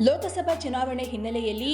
ಲೋಕಸಭಾ ಚುನಾವಣೆ ಹಿನ್ನೆಲೆಯಲ್ಲಿ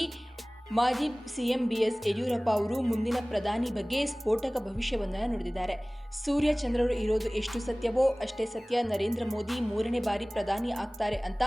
ಮಾಜಿ ಸಿಎಂ ಬಿಎಸ್ ಯಡಿಯೂರಪ್ಪ ಅವರು ಮುಂದಿನ ಪ್ರಧಾನಿ ಬಗ್ಗೆ ಸ್ಫೋಟಕ ಭವಿಷ್ಯವೊಂದನ್ನು ನುಡಿದಿದ್ದಾರೆ. ಸೂರ್ಯ ಚಂದ್ರರು ಇರೋದು ಎಷ್ಟು ಸತ್ಯವೋ ಅಷ್ಟೇ ಸತ್ಯ. ನರೇಂದ್ರ ಮೋದಿ ಮೂರನೇ ಬಾರಿ ಪ್ರಧಾನಿ ಆಗ್ತಾರೆ ಅಂತ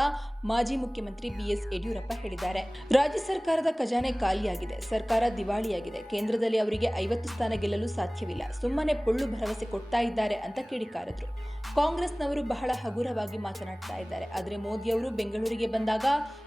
ಮಾಜಿ ಮುಖ್ಯಮಂತ್ರಿ ಬಿಎಸ್ ಯಡಿಯೂರಪ್ಪ ಹೇಳಿದ್ದಾರೆ. ರಾಜ್ಯ ಸರ್ಕಾರದ ಖಜಾನೆ ಖಾಲಿಯಾಗಿದೆ. ಸರ್ಕಾರ ದಿವಾಳಿಯಾಗಿದೆ. ಕೇಂದ್ರದಲ್ಲಿ ಅವರಿಗೆ ಐವತ್ತು ಸ್ಥಾನ ಗೆಲ್ಲಲು ಸಾಧ್ಯವಿಲ್ಲ. ಸುಮ್ಮನೆ ಪೊಳ್ಳು ಭರವಸೆ ಕೊಡ್ತಾ ಇದ್ದಾರೆ ಅಂತ ಕಿಡಿಕಾರದ್ರು. ಕಾಂಗ್ರೆಸ್ನವರು ಬಹಳ ಹಗುರವಾಗಿ ಮಾತನಾಡ್ತಾ ಇದ್ದಾರೆ. ಆದರೆ ಮೋದಿಯವರು ಬೆಂಗಳೂರಿಗೆ ಬಂದಾಗ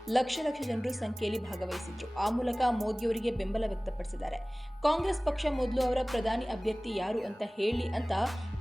ಲಕ್ಷ ಲಕ್ಷ ಜನರು ಸಂಖ್ಯೆಯಲ್ಲಿ ಭಾಗವಹಿಸಿದ್ರು. ಆ ಮೂಲಕ ಮೋದಿಯವರಿಗೆ ಬೆಂಬಲ ವ್ಯಕ್ತಪಡಿಸಿದ್ದಾರೆ. ಕಾಂಗ್ರೆಸ್ ಪಕ್ಷ ಮೊದಲು ಅವರ ಪ್ರಧಾನಿ ಅಭ್ಯರ್ಥಿ ಯಾರು ಅಂತ ಹೇಳಿ ಅಂತ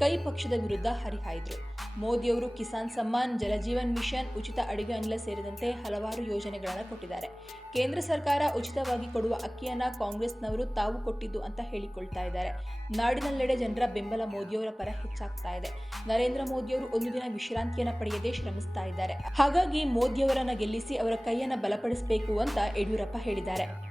ಕೈ ಪಕ್ಷದ ವಿರುದ್ಧ ಹರಿಹಾಯ್ದ್ರು. ಮೋದಿಯವರು ಕಿಸಾನ್ ಸಮ್ಮಾನ್ ಜಲಜೀವನ್ ಮಿಷನ್, ಉಚಿತ ಅಡುಗೆ ಅನಿಲ ಸೇರಿದಂತೆ ಹಲವಾರು ಯೋಜನೆಗಳನ್ನು ಕೊಟ್ಟಿದ್ದಾರೆ. ಕೇಂದ್ರ ಸರ್ಕಾರ ಉಚಿತವಾಗಿ ಕೊಡುವ ಅಕ್ಕಿಯನ್ನು ಕಾಂಗ್ರೆಸ್ನವರು ತಾವು ಕೊಟ್ಟಿದ್ದು ಅಂತ ಹೇಳಿಕೊಳ್ತಾ ಇದ್ದಾರೆ. ನಾಡಿನಲ್ಲೆಡೆ ಜನರ ಬೆಂಬಲ ಮೋದಿಯವರ ಪರ ಹೆಚ್ಚಾಗ್ತಾ ಇದೆ. ನರೇಂದ್ರ ಮೋದಿಯವರು ಒಂದು ದಿನ ವಿಶ್ರಾಂತಿಯನ್ನು ಪಡೆಯದೆ ಶ್ರಮಿಸ್ತಾ ಇದ್ದಾರೆ. ಹಾಗಾಗಿ ಮೋದಿಯವರನ್ನು ಗೆಲ್ಲಿಸಿ ಅವರ ಕೈಯನ್ನು ಬಲಪಡಿಸಬೇಕು ಅಂತ ಯಡಿಯೂರಪ್ಪ ಹೇಳಿದ್ದಾರೆ.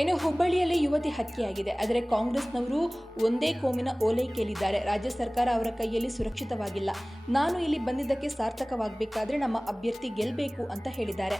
ಇನ್ನು ಹುಬ್ಬಳ್ಳಿಯಲ್ಲಿ ಯುವತಿ ಹತ್ಯೆಯಾಗಿದೆ. ಆದರೆ ಕಾಂಗ್ರೆಸ್ನವರು ಒಂದೇ ಕೋಮಿನ ಓಲೈಕೆಯಲ್ಲಿದ್ದಾರೆ ರಾಜ್ಯ ಸರ್ಕಾರ ಅವರ ಕೈಯಲ್ಲಿ ಸುರಕ್ಷಿತವಾಗಿಲ್ಲ. ನಾನು ಇಲ್ಲಿ ಬಂದಿದ್ದಕ್ಕೆ ಸಾರ್ಥಕವಾಗಬೇಕಾದ್ರೆ ನಮ್ಮ ಅಭ್ಯರ್ಥಿ ಗೆಲ್ಲಬೇಕು ಅಂತ ಹೇಳಿದ್ದಾರೆ.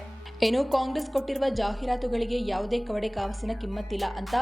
ಏನು ಕಾಂಗ್ರೆಸ್ ಕೊಟ್ಟಿರುವ ಜಾಹೀರಾತುಗಳಿಗೆ ಯಾವುದೇ ಕವಡೆ ಕಾವಸಿನ ಕಿಮ್ಮತ್ತಿಲ್ಲ ಅಂತ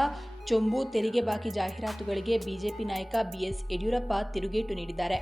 ಚೊಂಬು ತೆರಿಗೆ ಬಾಕಿ ಜಾಹೀರಾತುಗಳಿಗೆ ಬಿಜೆಪಿ ನಾಯಕ ಬಿಎಸ್ ಯಡಿಯೂರಪ್ಪ ತಿರುಗೇಟು ನೀಡಿದ್ದಾರೆ.